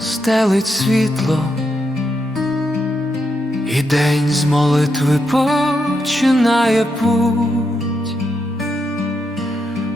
стелить світло, і день з молитви починає путь.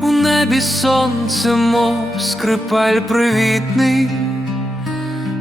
У небі сонце, мов скрипаль привітний,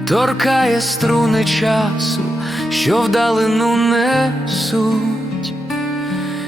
торкає струни часу, що вдалину несуть.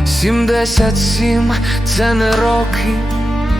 Сімдесят сім це не роки,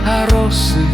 а роси,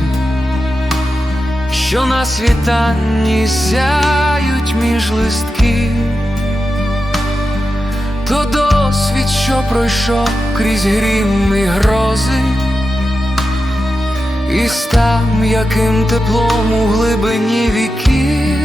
що на світанні сяють між листків, то досвід, що пройшов крізь грім і грози, і став м'яким теплом у глибині віків.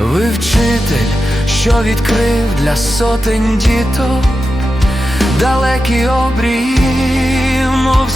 Ви вчитель, що відкрив для сотень діток далекі обрії, мов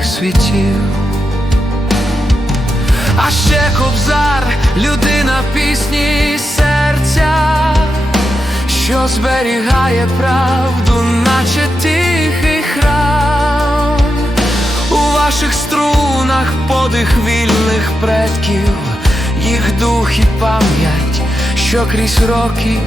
нових світів. А ще кобзар, людина пісні серця, що зберігає правду, наче тихий храм. У ваших струнах подих вільних предків, їх дух і пам'ять, що крізь роки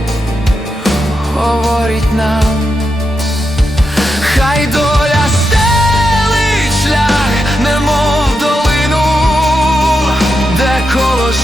говорить нам.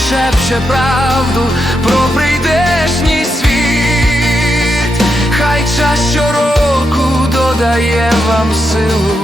Шепче правду про прийдешній світ, хай час щороку додає вам силу,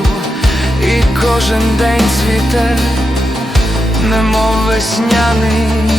і кожен день цвіте, немов весняний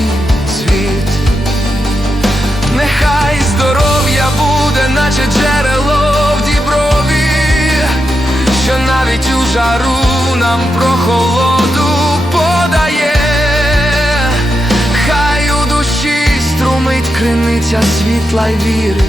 світла й віри,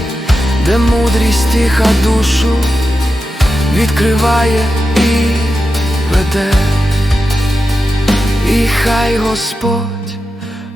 де мудрість тиха душу відкриває і веде, і хай Господь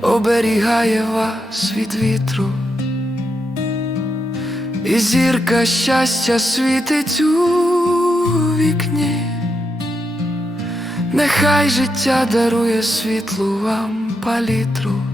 оберігає вас від вітру. І зірка щастя світить у вікні, нехай життя дарує світлу вам палітру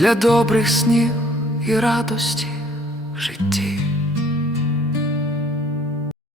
для добрих снів і радості в житті.